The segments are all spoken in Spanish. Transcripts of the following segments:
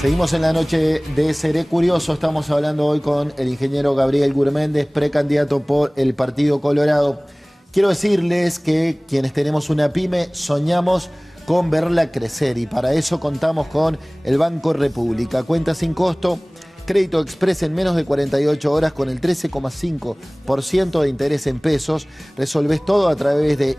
Seguimos en la noche de Seré Curioso. Estamos hablando hoy con el ingeniero Gabriel Gurméndez, precandidato por el Partido Colorado. Quiero decirles que quienes tenemos una pyme soñamos con verla crecer y para eso contamos con el Banco República. Cuenta sin costo, crédito express en menos de 48 horas con el 13,5% de interés en pesos. Resolves todo a través de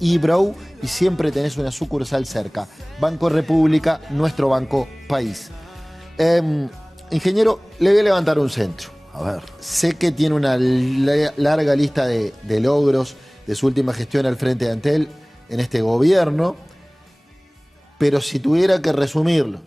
eBrow y siempre tenés una sucursal cerca. Banco República, nuestro banco país. Em, ingeniero, le voy a levantar un centro. A ver. Sé que tiene una larga lista de, logros de su última gestión al frente de Antel en este gobierno, pero si tuviera que resumirlo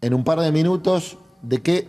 en un par de minutos, ¿de qué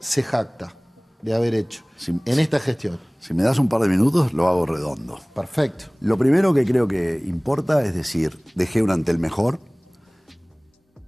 se jacta de haber hecho en esta gestión? Si me das un par de minutos, lo hago redondo. Perfecto. Lo primero que creo que importa es decir, dejé un Antel mejor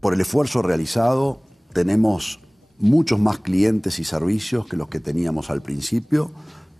por el esfuerzo realizado, tenemos muchos más clientes y servicios que los que teníamos al principio.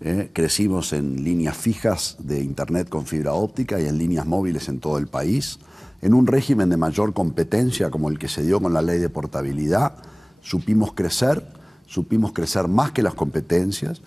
¿eh? crecimos en líneas fijas de Internet con fibra óptica y en líneas móviles en todo el país. En un régimen de mayor competencia como el que se dio con la ley de portabilidad, supimos crecer, supimos crecer más que las competencias.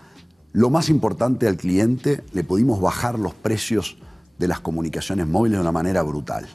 Lo más importante al cliente, le pudimos bajar los precios de las comunicaciones móviles de una manera brutal.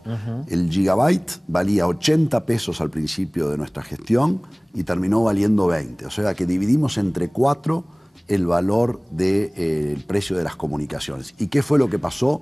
El gigabyte valía 80 pesos al principio de nuestra gestión y terminó valiendo 20. O sea que dividimos entre cuatro el valor del eh, precio de las comunicaciones. ¿Y qué fue lo que pasó?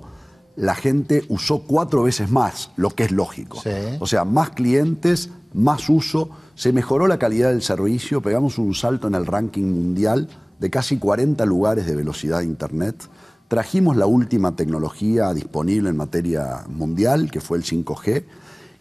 La gente usó cuatro veces más, lo que es lógico. O sea, más clientes, más uso, se mejoró la calidad del servicio, pegamos un salto en el ranking mundial de casi 40 lugares de velocidad de Internet. Trajimos la última tecnología disponible en materia mundial, que fue el 5G.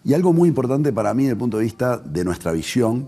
Y algo muy importante para mí desde el punto de vista de nuestra visión,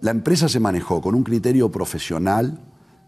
la empresa se manejó con un criterio profesional,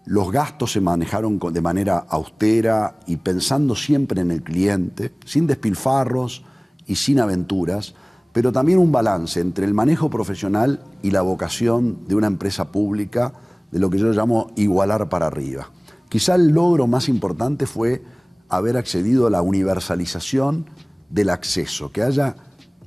los gastos se manejaron de manera austera y pensando siempre en el cliente, sin despilfarros y sin aventuras, pero también un balance entre el manejo profesional y la vocación de una empresa pública, de lo que yo llamo igualar para arriba. Quizá el logro más importante fue haber accedido a la universalización del acceso, que haya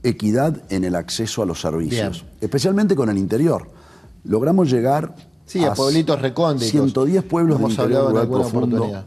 equidad en el acceso a los servicios, especialmente con el interior. Logramos llegar sí, a, pueblitos recónditos. 110 pueblos del interior profundo,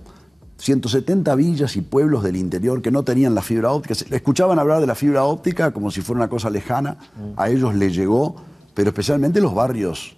170 villas y pueblos del interior que no tenían la fibra óptica. Escuchaban hablar de la fibra óptica como si fuera una cosa lejana, mm. a ellos les llegó, pero especialmente los barrios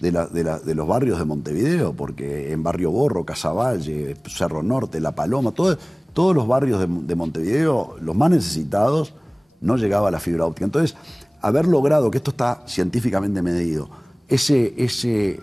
de, los barrios de Montevideo, porque en Barrio Borro, Casaballe, Cerro Norte, La Paloma, todos los barrios de, Montevideo, los más necesitados, no llegaba la fibra óptica. Entonces, haber logrado, que esto está científicamente medido, ese, ese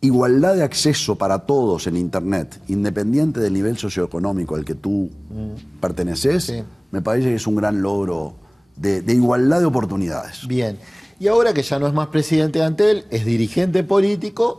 igualdad de acceso para todos en Internet, independiente del nivel socioeconómico al que tú mm. perteneces, me parece que es un gran logro de, de igualdad de oportunidades. Bien. Y ahora que ya no es más presidente de Antel, es dirigente político,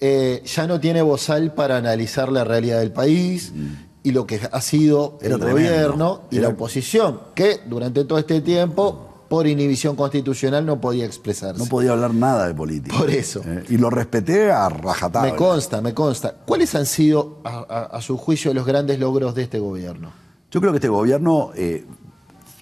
eh, ya no tiene bozal para analizar la realidad del país mm. y lo que ha sido el gobierno y la oposición, que durante todo este tiempo por inhibición constitucional no podía expresarse. No podía hablar nada de política. Por eso. Eh, y lo respeté a rajatabla. Me consta, me consta. ¿Cuáles han sido, a, su juicio, los grandes logros de este gobierno? Yo creo que este gobierno eh,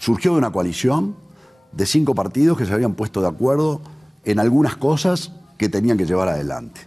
surgió de una coalición de cinco partidos que se habían puesto de acuerdo en algunas cosas que tenían que llevar adelante.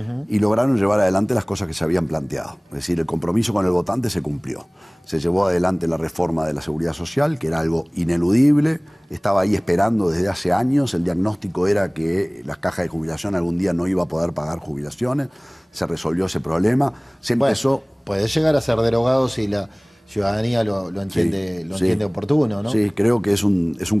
Y lograron llevar adelante las cosas que se habían planteado. Es decir, el compromiso con el votante se cumplió. Se llevó adelante la reforma de la seguridad social, que era algo ineludible. Estaba ahí esperando desde hace años. El diagnóstico era que las cajas de jubilación algún día no iba a poder pagar jubilaciones. Se resolvió ese problema. Se empezó. puede llegar a ser derogado si la ciudadanía lo, entiende, lo entiende oportuno, ¿no? Sí, creo que es un, es un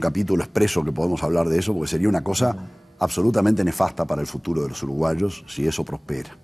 capítulo expreso que podemos hablar de eso, porque sería una cosa absolutamente nefasta para el futuro de los uruguayos si eso prospera.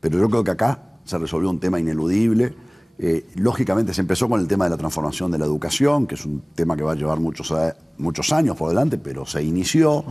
Pero yo creo que acá se resolvió un tema ineludible. Eh, lógicamente se empezó con el tema de la transformación de la educación, que es un tema que va a llevar muchos, muchos años por delante, pero se inició.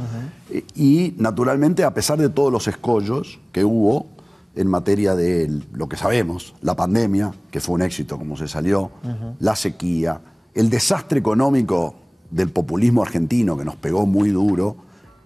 Eh, y naturalmente, a pesar de todos los escollos que hubo, en materia de lo que sabemos, la pandemia, que fue un éxito como se salió, la sequía, el desastre económico del populismo argentino que nos pegó muy duro,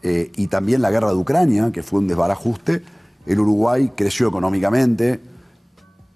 eh, y también la guerra de Ucrania, que fue un desbarajuste, el Uruguay creció económicamente,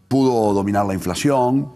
pudo dominar la inflación,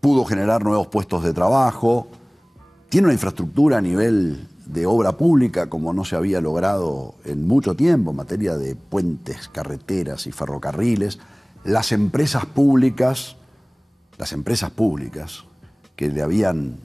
pudo generar nuevos puestos de trabajo, tiene una infraestructura a nivel de obra pública como no se había logrado en mucho tiempo en materia de puentes, carreteras y ferrocarriles. Las empresas públicas, las empresas públicas que le habían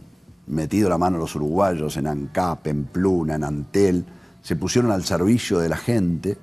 metido la mano a los uruguayos en ANCAP, en Pluna, en Antel, se pusieron al servicio de la gente.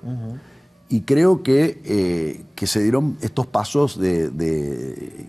Y creo que, eh, que, se dieron estos pasos de,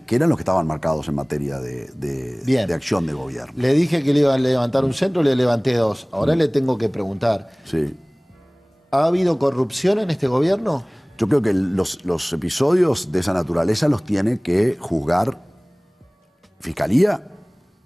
que eran los que estaban marcados en materia de, de, acción de gobierno. Le dije que le iba a levantar un centro, le levanté dos. Ahora mm. le tengo que preguntar. Sí. ¿Ha habido corrupción en este gobierno? Yo creo que los, los episodios de esa naturaleza los tiene que juzgar Fiscalía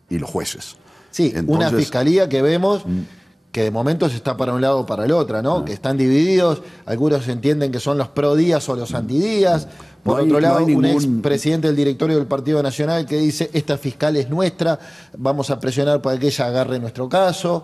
y los jueces. Sí, una fiscalía que vemos mm. Que de momento se está para un lado o para el otro, ¿no? Ah. Que están divididos, algunos entienden que son los pro días o los antidías. Por otro lado, un ex presidente del directorio del Partido Nacional que dice, esta fiscal es nuestra, vamos a presionar para que ella agarre nuestro caso.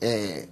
Eh,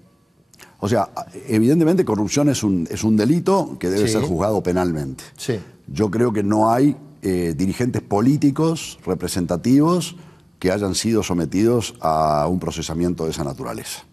o sea, evidentemente corrupción es un, es un delito que debe ser juzgado penalmente. Sí. Yo creo que no hay eh, dirigentes políticos representativos que hayan sido sometidos a un procesamiento de esa naturaleza.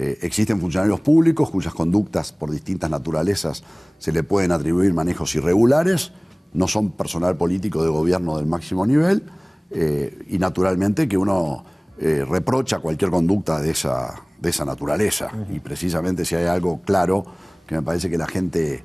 Eh, existen funcionarios públicos cuyas conductas por distintas naturalezas se le pueden atribuir manejos irregulares, no son personal político de gobierno del máximo nivel eh, y naturalmente que uno eh, reprocha cualquier conducta de esa, de esa naturaleza. Y precisamente si hay algo claro que me parece que la gente,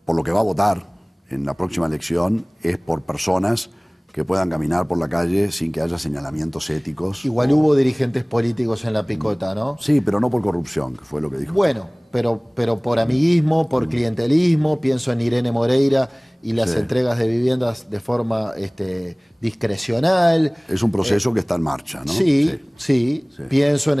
por lo que va a votar en la próxima elección, es por personas que puedan caminar por la calle sin que haya señalamientos éticos. Igual hubo dirigentes políticos en la picota, ¿no? Sí, pero no por corrupción, que fue lo que dijo. Bueno, pero, pero por amiguismo, por clientelismo, pienso en Irene Moreira y las entregas de viviendas de forma este, discrecional. Es un proceso eh, que está en marcha, ¿no? Sí, sí. Pienso en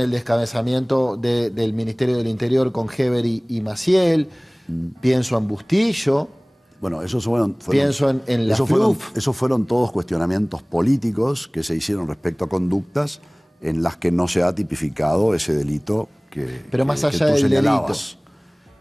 el descabezamiento del Ministerio del Interior con Heber y, Maciel. Mm. Pienso en Bustillo. Bueno, esos fueron, Pienso en, la esos fueron, esos fueron todos cuestionamientos políticos que se hicieron respecto a conductas en las que no se ha tipificado ese delito que Pero más allá del delito.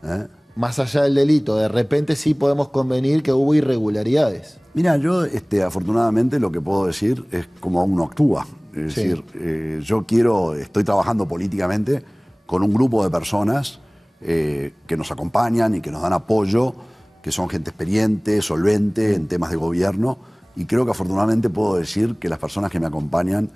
¿eh? Más allá del delito, de repente sí podemos convenir que hubo irregularidades. Mira, yo este, afortunadamente lo que puedo decir es cómo uno actúa. Es decir, eh, yo quiero, estoy trabajando políticamente con un grupo de personas eh, que nos acompañan y que nos dan apoyo que son gente experiente, solvente en temas de gobierno, y creo que afortunadamente puedo decir que las personas que me acompañan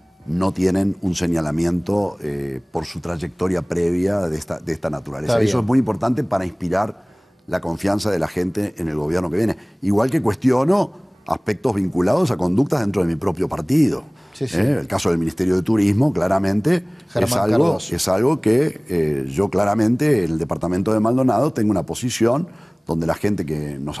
no tienen un señalamiento eh, por su trayectoria previa de esta, de esta naturaleza. Eso es muy importante para inspirar la confianza de la gente en el gobierno que viene. Igual que cuestiono aspectos vinculados a conductas dentro de mi propio partido. ¿Eh? El caso del Ministerio de Turismo, claramente, es algo, es algo, que eh, yo claramente, el departamento de Maldonado, tengo una posición donde la gente que nos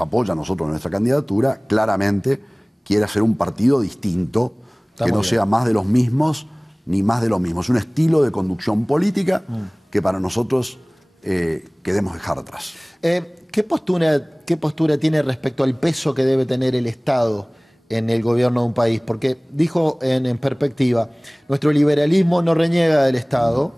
apoya a nosotros en nuestra candidatura claramente quiere hacer un partido distinto, que no sea más de los mismos ni más de lo mismo. Es un estilo de conducción política mm. que para nosotros eh, queremos dejar atrás. Eh, ¿qué, postura, ¿Qué postura tiene respecto al peso que debe tener el Estado en el gobierno de un país? Porque dijo en, en perspectiva, nuestro liberalismo no reniega del Estado,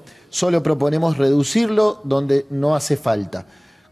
solo proponemos reducirlo donde no hace falta.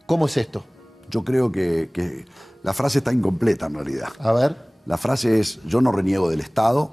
¿Cómo es esto? Yo creo que, la frase está incompleta en realidad. A ver. La frase es, yo no reniego del Estado,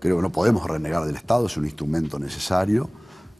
creo que no podemos renegar del Estado, es un instrumento necesario.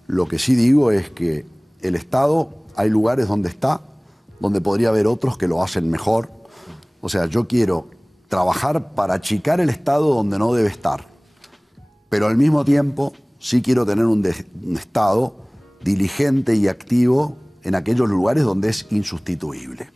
Lo que sí digo es que el Estado, hay lugares donde está, donde podría haber otros que lo hacen mejor. O sea, yo quiero trabajar para achicar el Estado donde no debe estar, pero al mismo tiempo sí quiero tener un, un Estado diligente y activo en aquellos lugares donde es insustituible.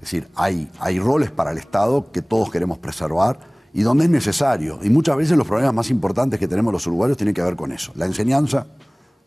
Es decir, hay, roles para el Estado que todos queremos preservar y donde es necesario. Y muchas veces los problemas más importantes que tenemos los uruguayos tienen que ver con eso. La enseñanza,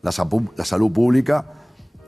la, salud pública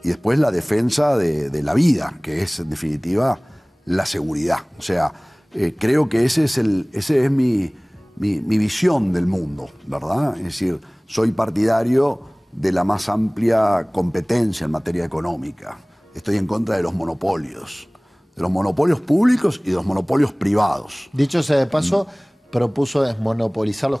y después la defensa de, la vida, que es en definitiva la seguridad. O sea, eh, creo que ese es, mi, mi, visión del mundo, ¿verdad? Es decir, soy partidario de la más amplia competencia en materia económica. Estoy en contra de los monopolios de los monopolios públicos y de los monopolios privados. Dicho sea de paso, propuso desmonopolizar los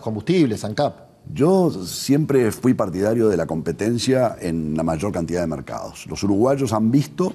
combustibles, ANCAP. Yo siempre fui partidario de la competencia en la mayor cantidad de mercados. Los uruguayos han visto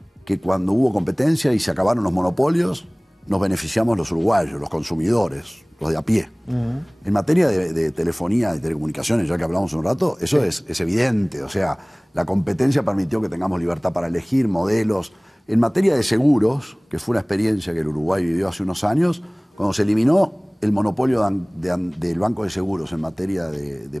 que cuando hubo competencia y se acabaron los monopolios, nos beneficiamos los uruguayos, los consumidores, los de a pie. En materia de, telefonía y telecomunicaciones, ya que hablamos un rato, eso es, es evidente. O sea, la competencia permitió que tengamos libertad para elegir modelos. En materia de seguros, que fue una experiencia que el Uruguay vivió hace unos años, cuando se eliminó el monopolio del Banco de Seguros en materia de, de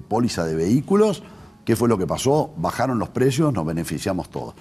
póliza de vehículos, ¿qué fue lo que pasó? Bajaron los precios, nos beneficiamos todos.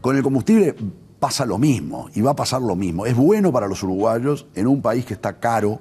Con el combustible pasa lo mismo y va a pasar lo mismo. Es bueno para los uruguayos en un país que está caro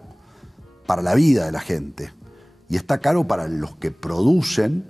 para la vida de la gente y está caro para los que producen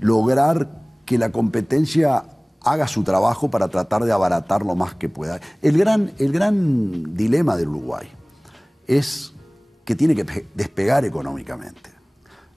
lograr que la competencia haga su trabajo para tratar de abaratar lo más que pueda. El gran, el gran dilema del Uruguay es que tiene que despegar económicamente.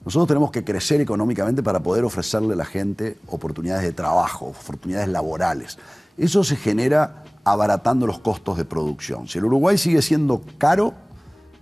Nosotros tenemos que crecer económicamente para poder ofrecerle a la gente oportunidades de trabajo, oportunidades laborales. Eso se genera abaratando los costos de producción. Si el Uruguay sigue siendo caro,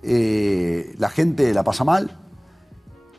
eh, la gente la pasa mal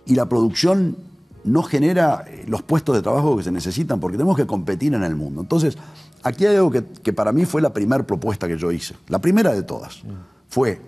y la producción no genera eh, los puestos de trabajo que se necesitan porque tenemos que competir en el mundo. Entonces, aquí hay algo que, que para mí fue la primera propuesta que yo hice, la primera de todas, fue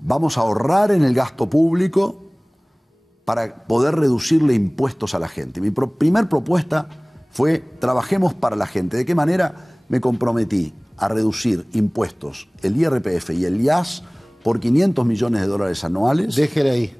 vamos a ahorrar en el gasto público para poder reducirle impuestos a la gente. Mi primera propuesta fue trabajemos para la gente. ¿De qué manera? Me comprometí a reducir impuestos, el IRPF y el IAS por 500 millones de dólares anuales. Déjele ahí,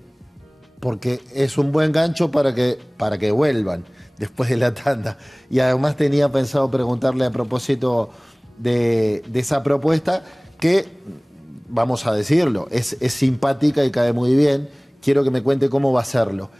porque es un buen gancho para que, para que vuelvan después de la tanda. Y además tenía pensado preguntarle a propósito de, esa propuesta que, vamos a decirlo, es, es simpática y cae muy bien quiero que me cuente cómo va a hacerlo.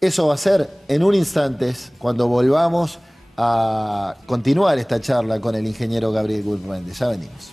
Eso va a ser en un instante cuando volvamos a continuar esta charla con el ingeniero Gabriel Guzmán. Ya venimos.